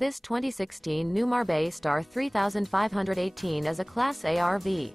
This 2016 Newmar Bay Star 3518 is a Class A RV.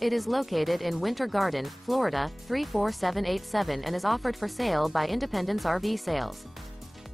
It is located in Winter Garden, Florida, 34787 and is offered for sale by Independence RV Sales.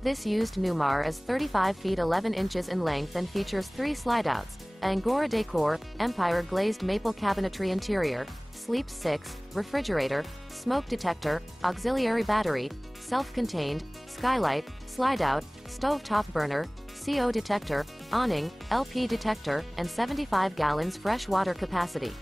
This used Newmar is 35 feet 11 inches in length and features three slideouts, Angora decor, Empire glazed maple cabinetry interior, sleep 6, refrigerator, smoke detector, auxiliary battery, self-contained, skylight, slide-out, stove-top burner, CO detector, awning, LP detector, and 75 gallons fresh water capacity.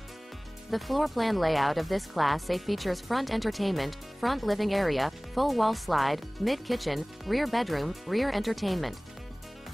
The floor plan layout of this Class A features front entertainment, front living area, full wall slide, mid-kitchen, rear bedroom, rear entertainment.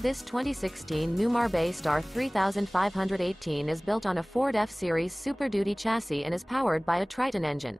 This 2016 Newmar Bay Star 3518 is built on a Ford F-Series Super Duty chassis and is powered by a Triton engine.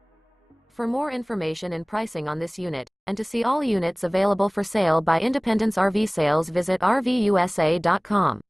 For more information and pricing on this unit, and to see all units available for sale by Independence RV Sales visit RVUSA.com.